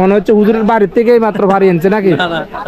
মনে হচ্ছে হুজুরের বাড়ির থেকেই মাত্র বাড়ি আনছে নাকি?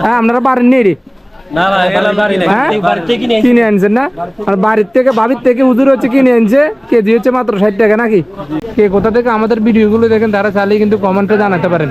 হ্যাঁ আপনারা বাড়ির নেই হ্যাঁ? কিনে আনছেন না? আর বাড়ির থেকে বাড়ির থেকে হুজুর হচ্ছে কিনে আনছে। কেজি হচ্ছে মাত্র ষাট টাকা নাকি? কে কোথা থেকে আমাদের ভিডিওগুলো দেখেন তারা চাইলে কিন্তু কমেন্টে জানাতে পারেন।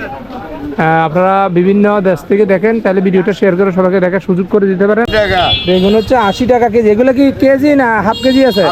আপনারা বিভিন্ন দেশ থেকে দেখেন তাহলে ভিডিওটা শেয়ার করে সবাইকে দেখার সুযোগ করে দিতে পারেন। টাকা। বেগুন হচ্ছে আশি টাকা কেজি। এগুলো কি কেজি না হাফ কেজি আছে?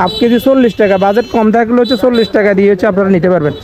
হাফ কেজি চল্লিশ টাকা। বাজেট কম থাকলে হচ্ছে চল্লিশ টাকা দিয়ে হচ্ছে আপনারা নিতে পারবেন।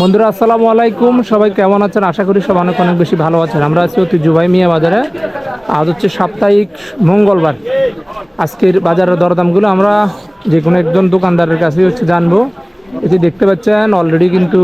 বন্ধুরা আসসালামু আলাইকুম। সবাই কেমন আছেন? আশা করি সব অনেক অনেক বেশি ভালো আছেন। আমরা আছি অতি জুবাই মিয়া বাজারে। আজ হচ্ছে সাপ্তাহিক মঙ্গলবার। আজকের বাজারের দরদামগুলো আমরা যে কোনো একজন দোকানদারের কাছে হচ্ছে জানব। এটি দেখতে পাচ্ছেন অলরেডি কিন্তু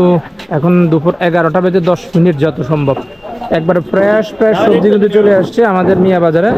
এখন দুপুর এগারোটা বেজে দশ মিনিট যত সম্ভব। একবার ফ্রেশ ফ্রেশ সবজি কিন্তু চলে আসছে আমাদের মিয়া বাজারে।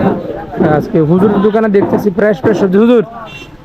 আজকে হুজুর দোকানে দেখতেছি ফ্রেশ ফ্রেশ সবজি। হুজুর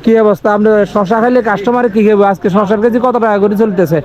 কি অবস্থা? আপনি শশা খাইলে কাস্টমারে কি খাব আজকে শশার কেজি কত টাকা করে চলতেছে?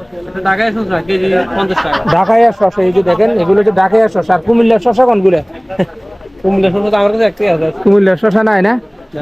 ঢাকায় ঢাকাইয়া শশা এই যে দেখেন এগুলো হচ্ছে ঢাকাইয়া শশা আর কুমিল্লার শশা কোনগুলো? কুমিল্লা শুনছ আমার কাছে একটাই আছে। কুমিল্লার শশা নাই না?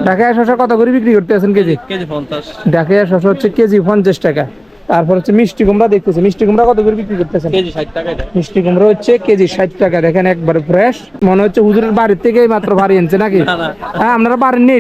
ঢাকাইয়া শশা কত করে বিক্রি করতে আছেন কেজি? কেজি পঞ্চাশ। ঢাকাইয়া শশা হচ্ছে কেজি পঞ্চাশ টাকা। তারপর হচ্ছে মিষ্টি কুমড়া দেখতেছি। মিষ্টি কুমড়া কত করে বিক্রি করতেছেন? কেজি ষাট টাকা মিষ্টি কুমড়া হচ্ছে কেজি ষাট টাকা। দেখেন একবার ফ্রেশ মনে হচ্ছে হুজুরের বাড়ির থেকেই মাত্র বাড়ি আনছে নাকি। হ্যাঁ আপনারা বাড়ি নাই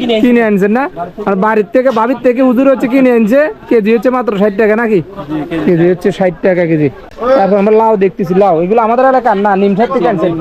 কিনে কিনে আনছেন না? আর বাড়ির থেকে বাড়ির থেকে হুজুর হচ্ছে কিনে আনছে। কেজি হচ্ছে মাত্র ষাট টাকা নাকি? কেজি হচ্ছে ষাট টাকা কেজি। তারপর আমরা লাউ দেখতেছি লাউ। এগুলো আমাদের এলাকার না নিমসার থেকে আনছেন?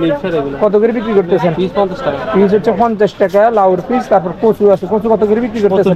কত করে বিক্রি করতেছেন? পিস পঞ্চাশ টাকা। হচ্ছে পঞ্চাশ টাকা লাউর পিস। তারপর কচু আছে। কচু কত করে বিক্রি করতেছেন?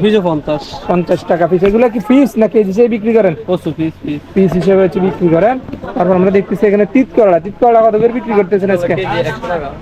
পঞ্চাশ। টাকা পিস। এগুলো কি পিস না কেজি হিসেবে বিক্রি করেন? কচু পিস পিস। হিসেবে হচ্ছে বিক্রি করেন। তারপর আমরা দেখতেছি এখানে তিত করলা। তিত করলা কত করে বিক্রি করতেছেন আজকে?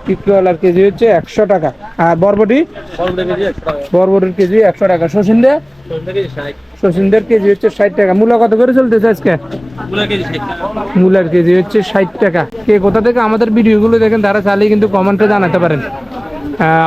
তিত করলার কেজি হচ্ছে একশো টাকা। আর বরবটি? বরবটির কেজি একশো টাকা। শশিন্দে পনেরো কেজি হচ্ছে ষাট টাকা। মূলা কত করে চলতেছে আজকে? মূলার কেজি হচ্ছে ষাট টাকা। কে কোথা থেকে আমাদের ভিডিওগুলো দেখেন তারা চাইলে কিন্তু কমেন্টে জানাতে পারেন।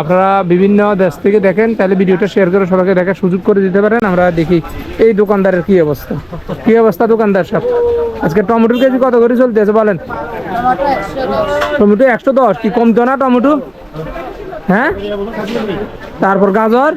আপনারা বিভিন্ন দেশ থেকে দেখেন তাহলে ভিডিওটা শেয়ার করে সবাইকে দেখার সুযোগ করে দিতে পারেন। আমরা দেখি এই দোকানদারের কি অবস্থা। কি অবস্থা দোকানদার সব আজকে টমেটোর কেজি কত করে চলতেছে বলেন? টমেটো একশো দশ কি কমতো না টমেটো? হ্যাঁ? তারপর গাজর?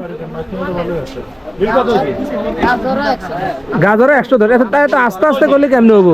গাজর একশো দশ। তাই তো আস্তে আস্তে করলে কেমন হব?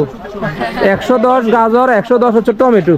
একশো দশ গাজর, একশো দশ হচ্ছে টমেটো।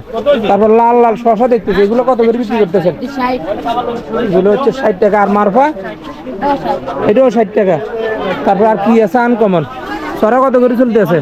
তারপর লাল লাল শশা দেখতেছি। এগুলো কত করে বিক্রি করতেছেন? এগুলো হচ্ছে ষাট টাকা। আর মারফা? এটাও ষাট টাকা। তারপর আর কি আছে? আনকমন। সরা কত করে চলতেছে?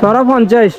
সরা পঞ্চাশ।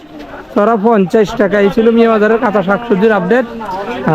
সরা পঞ্চাশ টাকা। এই ছিল মিয়া বাজারের কাঁচা শাকসবজির আপডেট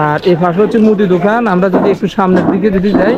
আর এই পাশে হচ্ছে মুদি দোকান। আমরা যদি একটু সামনের দিকে যদি যাই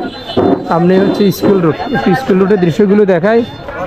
সামনে হচ্ছে স্কুল রোড একটু স্কুল রোডের দৃশ্যগুলো দেখাই।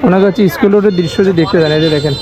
ওনাকে হচ্ছে স্কুল রোডের দৃশ্য যদি দেখতে জানাই যে দেখেন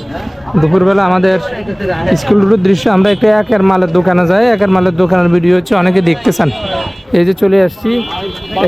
দুপুরবেলা আমাদের স্কুল রোডের দৃশ্য আমরা একটা একের মালের দোকানে যাই। একের মালের দোকানের ভিডিও হচ্ছে অনেকে দেখতে চান। এই যে চলে আসছি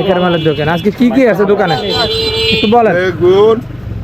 একের মালের দোকান। আজকে কি কি আছে দোকানে? একটু বলেন।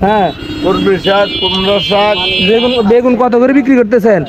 হ্যাঁ। বেগুন বেগুন কত করে বিক্রি করতেছেন?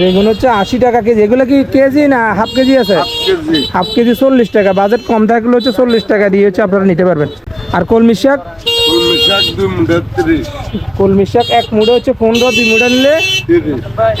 বেগুন হচ্ছে আশি টাকা কেজি। এগুলো কি কেজি না হাফ কেজি আছে? Half KG. চল্লিশ টাকা। বাজেট কম থাকলে হচ্ছে চল্লিশ টাকা দিয়ে হচ্ছে আপনারা নিতে পারবেন। আর কলমি শাক? কলমি শাক এক মুড়ে হচ্ছে পনেরো দুই মুড়ে নিলে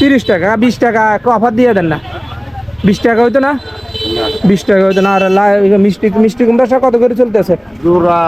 তিরিশ। টাকা। বিশ টাকা একটু অফার দিয়ে দেন না। বিশ টাকা হইতো না? বিশ টাকা হইতো না। আর মিষ্টি মিষ্টি কুমড়া শাক কত করে চলতেছে? জোড়া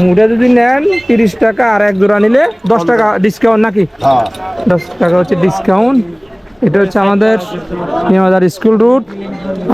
মুড়ে যদি নেন তিরিশ টাকা আর এক জোড়া নিলে দশ টাকা ডিসকাউন্ট নাকি? হ্যাঁ। দশ টাকা হচ্ছে ডিসকাউন্ট এটা হচ্ছে আমাদের স্কুল রুট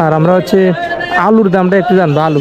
আর আমরা হচ্ছে আলুর দামটা একটু জানব আলু।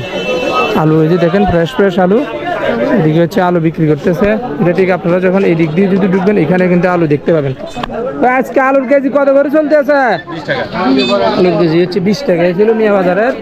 আলু এই যে দেখেন ফ্রেশ ফ্রেশ আলু। এদিকে হচ্ছে আলু বিক্রি করতেছে। এটা ঠিক আপনারা যখন এই দিক দিয়ে যদি ঢুকবেন, এখানে কিন্তু আলু দেখতে পাবেন। তো আজকে আলুর কেজি কত করে চলতেছে? আলুর কেজি হচ্ছে বিশ টাকা। ছিল মিয়া বাজারের।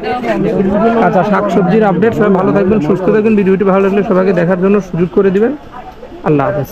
আচ্ছা শাক সবজির আপডেট সবাই ভালো থাকবেন, সুস্থ থাকবেন। ভিডিওটি ভালো লাগলে সবাইকে দেখার জন্য সুযোগ করে দিবেন। আল্লাহ হাফেজ।